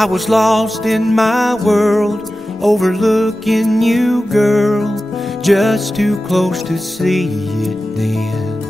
I was lost in my world, overlooking you, girl, just too close to see it then.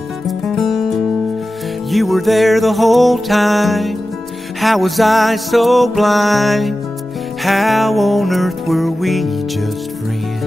You were there the whole time. How was I so blind? How on earth were we just friends?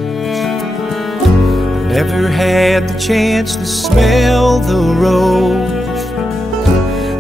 Never had the chance to smell the rose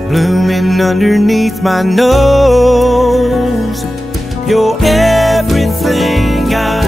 blooming underneath my nose. You're everything I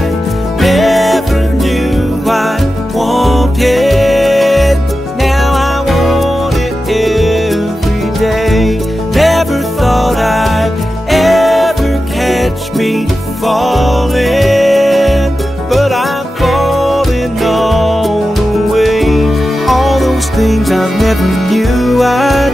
never knew I wanted. Now I want it every day. Never thought I'd ever catch me falling, but I'm falling all the way. All those things I never knew I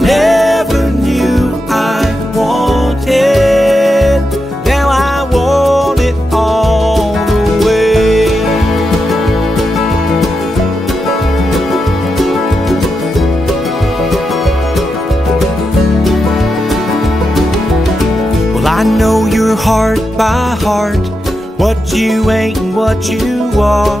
heart by heart, what you ain't and what you are.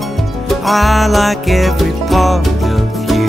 I like every part of you.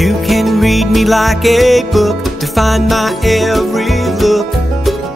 You can read me like a book to find my every look,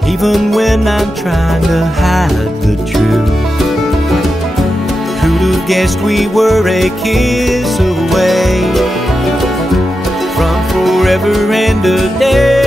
even when I'm trying to hide the truth. Who'd have guessed we were a kiss away from forever and a day?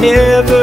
Never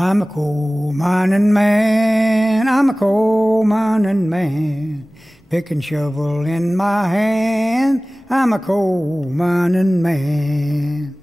I'm a coal mining man, I'm a coal mining man. Pick and shovel in my hand, I'm a coal mining man.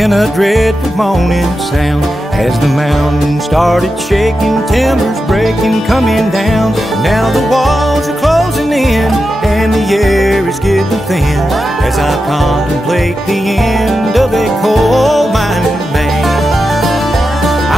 Then a dreadful moaning sound. As the mountain started shaking, timbers breaking, coming down. Now the walls are closing in, and the air is getting thin. As I contemplate the end of a coal mining man.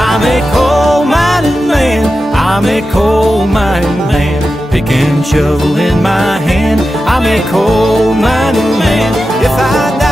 I'm a coal mining man. I'm a coal mining man, pick and shovel in my hand. I'm a coal mining man. If I die in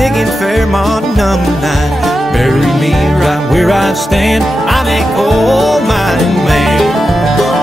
mine, digging Fairmont number nine, bury me right where I stand. I'm a coal mining man.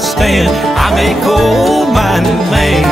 Stand. I'm a coal mining man.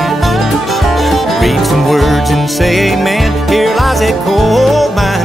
Read some words and say amen. Here lies a coal mining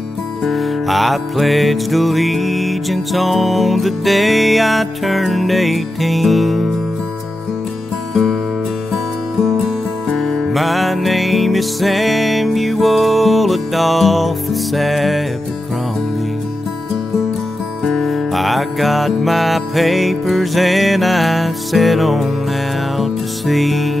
winds my papers and I set on out to sea.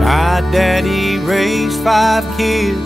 My daddy raised five kids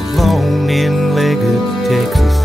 alone in laguardia texas.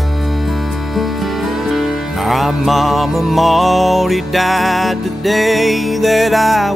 My mama died the day that I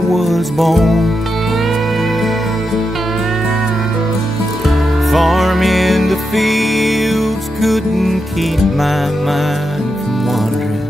the fields couldn't keep my mind from wandering.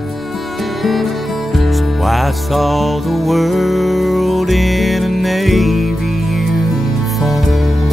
So I saw the world in a navy uniform.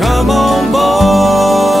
Come on, boy.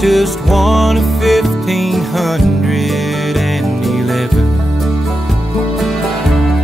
just one of 1511.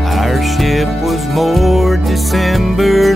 Our ship was moored December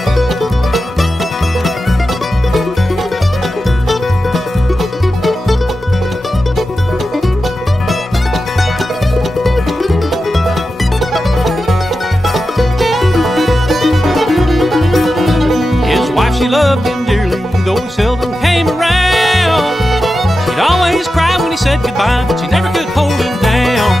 said goodbye, but she never could hold him down.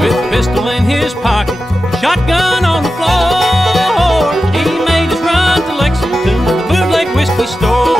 With a pistol in his pocket, a shotgun on the floor, he made his run to Lexington, the bootleg whiskey store.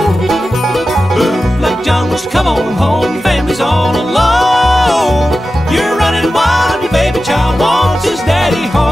Bootleg John was come on home, your family's all alone. You're running wild, your baby child wants his daddy home.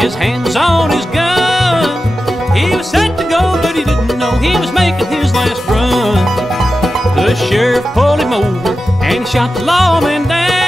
his hands on his gun. He was set to go, but he didn't know he was making his last run. The sheriff pulled him over and he shot the lawman down.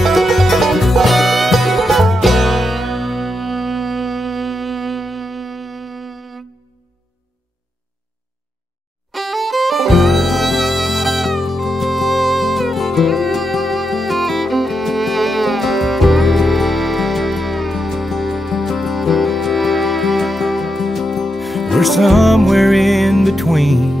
Between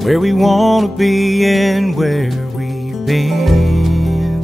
where we want to be and where we've been.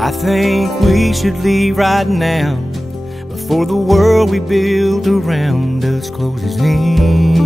I think we should leave right now before the world we build around us closes in.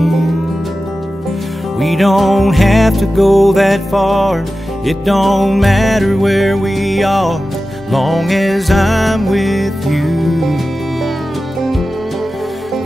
We don't have to go that far, it don't matter where we are, long as I'm with you.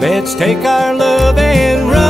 Let's take our love and run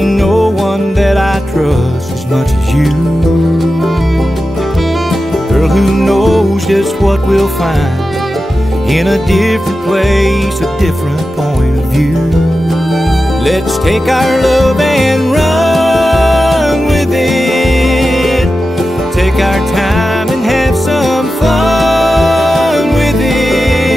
Ain't no one that I trust as much as you. Girl, who knows just what we'll find in a different place, a different point of view. Let's take our love and run with it. Take our time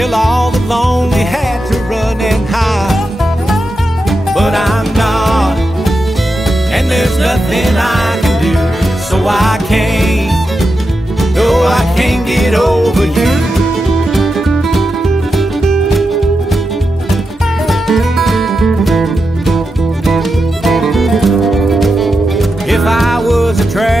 till all the lonely had to run and hide. But I'm not, and there's nothing I can do, so I can't. No, I can't get over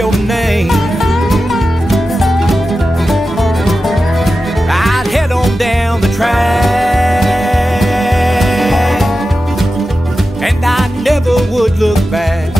your name. I'd head on down the track, and I never would look back.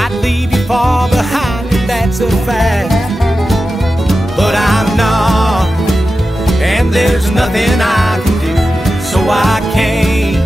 I'd leave you far behind, and that's a fact. But I'm not, and there's nothing I can do, so I can't.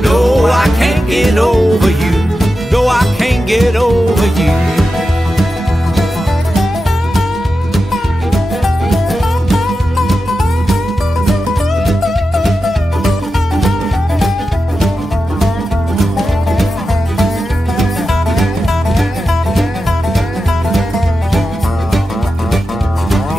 No, I can't get over you. Get over you.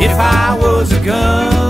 If I was a gun,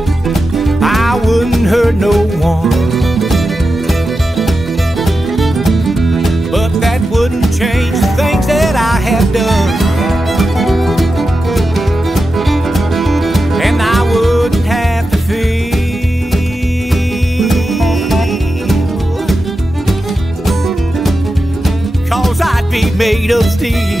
made steel.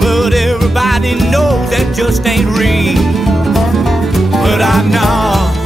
But everybody knows that just ain't real. But I'm not.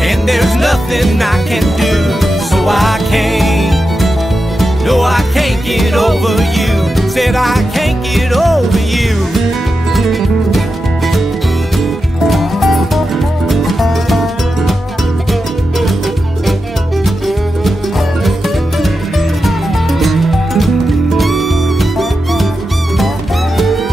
And there's nothing I can do. So I can't. No, I can't get over you. Said I can't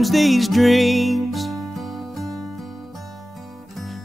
Sometimes these dreams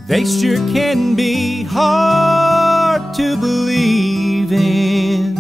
they sure can be hard to believe in.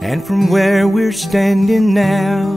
And from where we're standing now,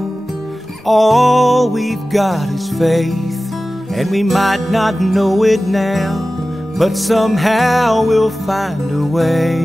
all we've got is faith. And we might not know it now, but somehow we'll find a way.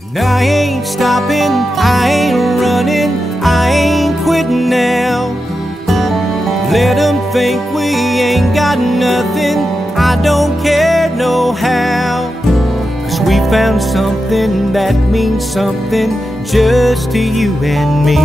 And I ain't stopping, I ain't running, I ain't quitting now. Let them think we ain't got nothing, I don't care no how. Cause we found something that means something just to you and me.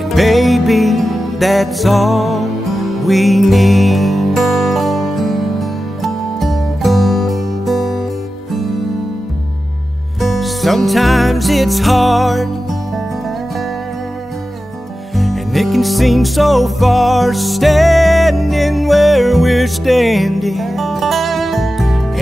And baby, that's all we need. Sometimes it's hard, can seem so far standing where we're standing.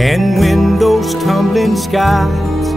And when those tumbling skies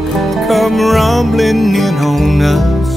come rumbling in on us,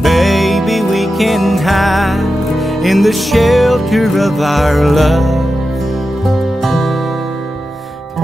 baby, we can hide in the shelter of our love.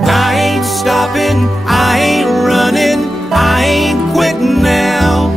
I ain't stopping, I ain't running, I ain't quitting now.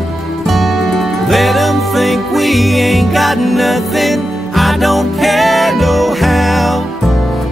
Ain't got nothing, I don't care no how.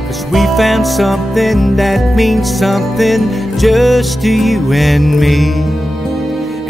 Cause we found something that means something just to you and me.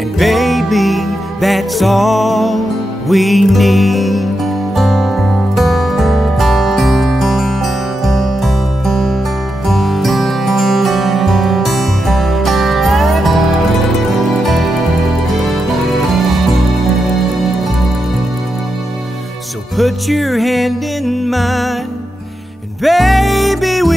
And baby, that's all we need.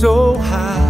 so high.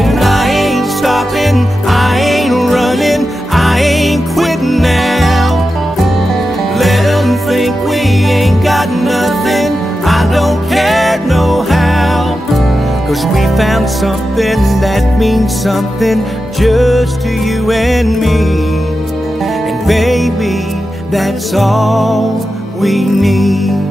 And I ain't stopping, I ain't running, I ain't quitting now. Let them think we ain't got nothing, I don't care no how. Cause we found something that means something just to you and me. And baby, that's all we need.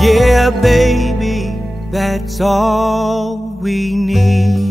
Yeah, baby, that's all we need.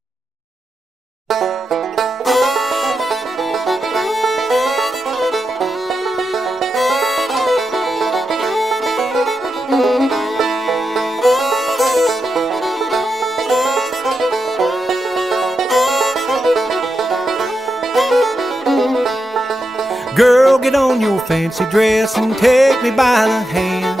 Fancy dress and take me by the hand.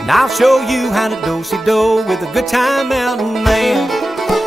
And I'll show you how to do-si-do with a good time mountain man.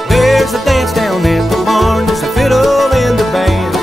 There's a dance down at the barn, there's a fiddle in the band.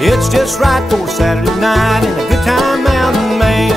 It's just right for Saturday night and a good time mountain man.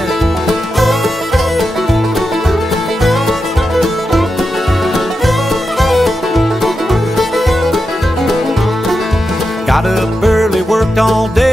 Got up early, worked all day.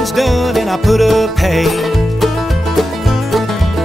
Done and I put up hay.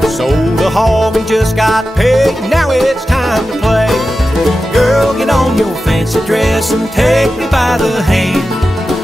Sold a hog and just got paid. Now it's time to play. Girl, get on your fancy dress and take me by the hand.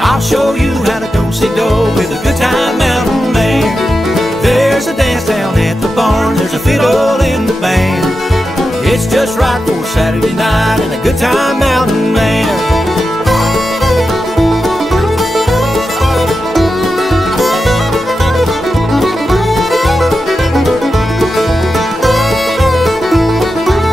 I'll show you how to do-si-do with a good time mountain man. There's a dance down at the barn, there's a fiddle in the band. It's just right for Saturday night and a good time mountain man.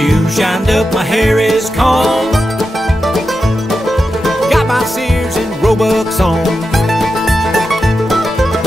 Shoes shined up, my hair is combed. Got my Sears and Roebucks on.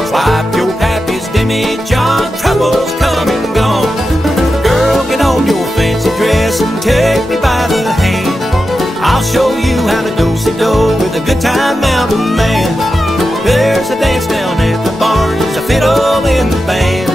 Swipe your pappy's Demi John, trouble's come and gone. Girl, get on your fancy dress and take me by the hand. I'll show you how to do-si-do with a good time mountain man. There's a dance down at the barn, there's a fiddle in the band.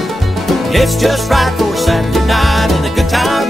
It's just right for Saturday night and a good time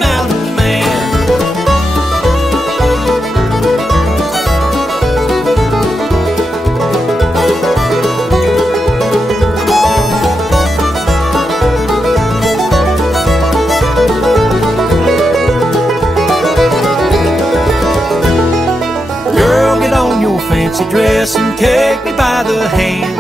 fancy dress and take me by the hand.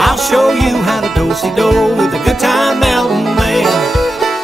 I'll show you how to do-si-do with a good time mountain man.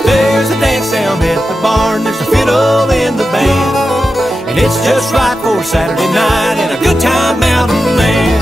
There's a dance down at the barn, there's a fiddle in the band. And it's just right for Saturday night and a good time mountain man.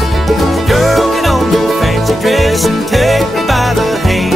Girl, get on your fancy dress and take me by the hand.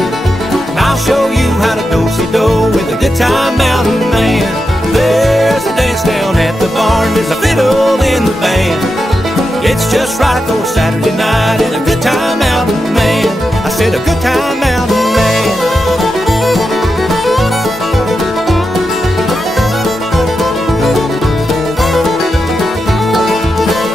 And I'll show you how to do-si-do with a good time mountain man. There's a dance down at the barn, there's a fiddle in the band. It's just right for Saturday night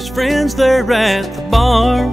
his friends there at the bar.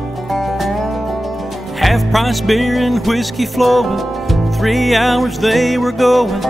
Half price beer and whiskey flowing, three hours they were going.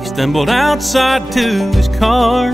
He stumbled outside to his car,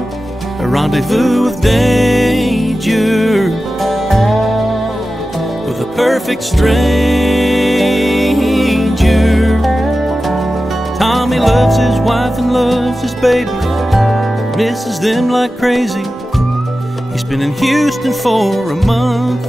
a rendezvous with danger, with a perfect stranger. Tommy loves his wife and loves his baby, misses them like crazy. Been in Houston for a month.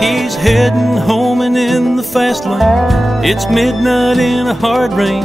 He's heading home and in the fast lane. It's midnight in a hard rain.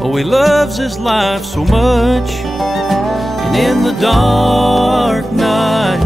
Oh, he loves his life so much. And in the dark night,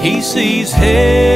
he sees headlights.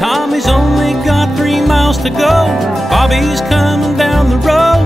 Tommy's only got three miles to go. Bobby's coming down the road,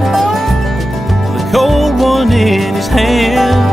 cold one in his hand.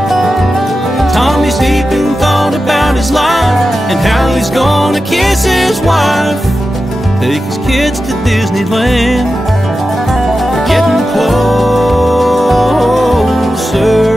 Tommy's deep in thought about his life and how he's gonna kiss his wife, take his kids to Disneyland. We're Getting closer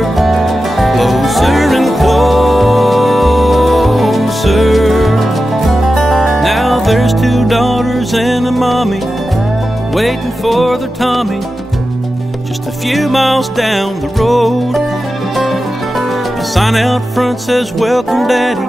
few miles down the road. The sign out front says, Welcome, Daddy.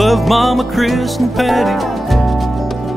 Love Mama, Chris, and Patty.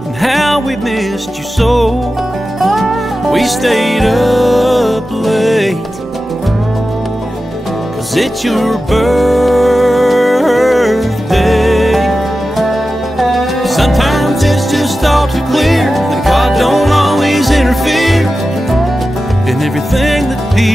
And how we missed you so. We stayed up late. Cause it's your birthday.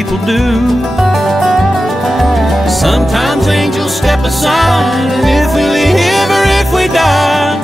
People do. Sometimes angels step aside, and if we live or if we die,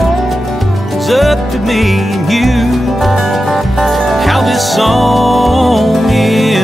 it's up to me and you. How this song ends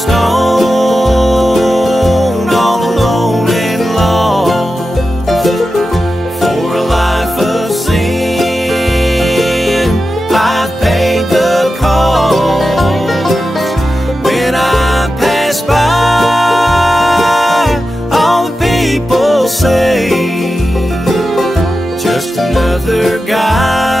just another guy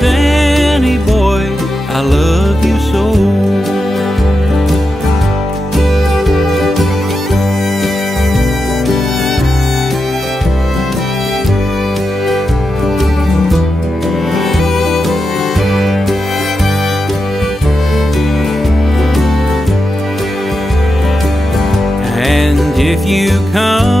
if you come.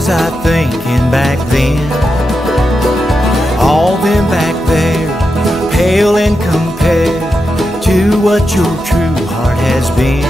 Was I thinking back then? All them back there, pale and compared to what your true heart has been,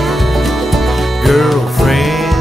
girlfriend.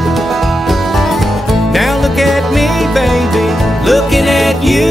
Now look at me, baby, looking at you.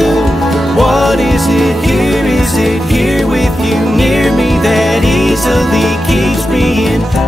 What is it here? Is it here with you near me that easily keeps me inclined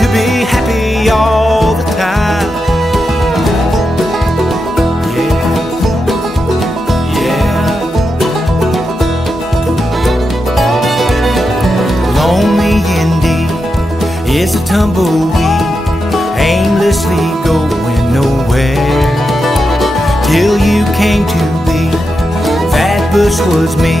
bush was me,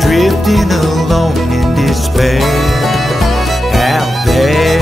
drifting alone in despair. Out there.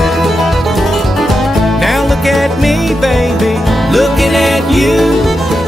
Now look at me, baby, looking at you.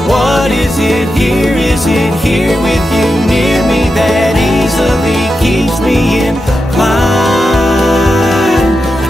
What is it here? Is it here with you near me that easily keeps me inclined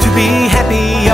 to be happy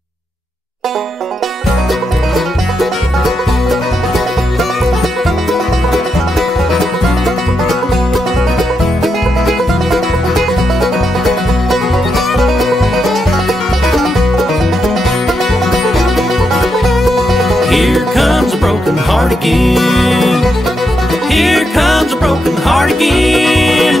broken heart again. Here comes a broken heart again.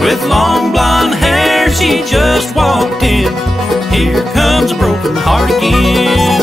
With long blonde hair, she just walked in. Here comes a broken heart again.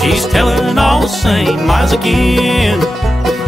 She's telling all the same lies again.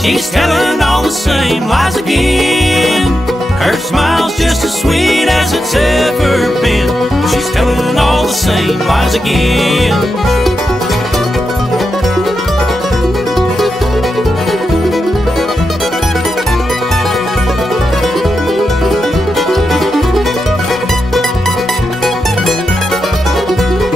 She's telling all the same lies again. Her smile's just as sweet as it's ever been. She's telling all the same lies again.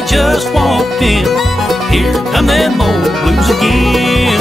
She just walked in. Here come them old blues again.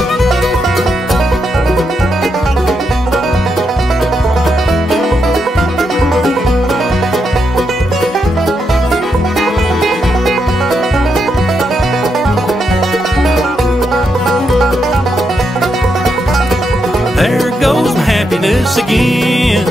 There goes my happiness again.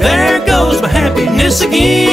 There goes my happiness again.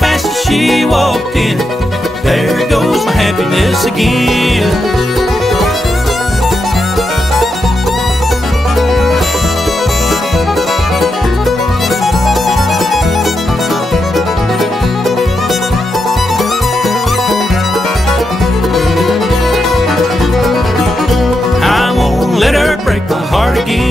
Fast as she walked in. There goes my happiness again.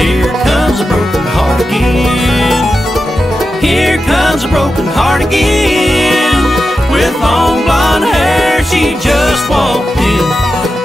Here comes a broken heart again. Here comes a broken heart again. With long blonde hair, she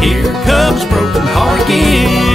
here comes broken heart again.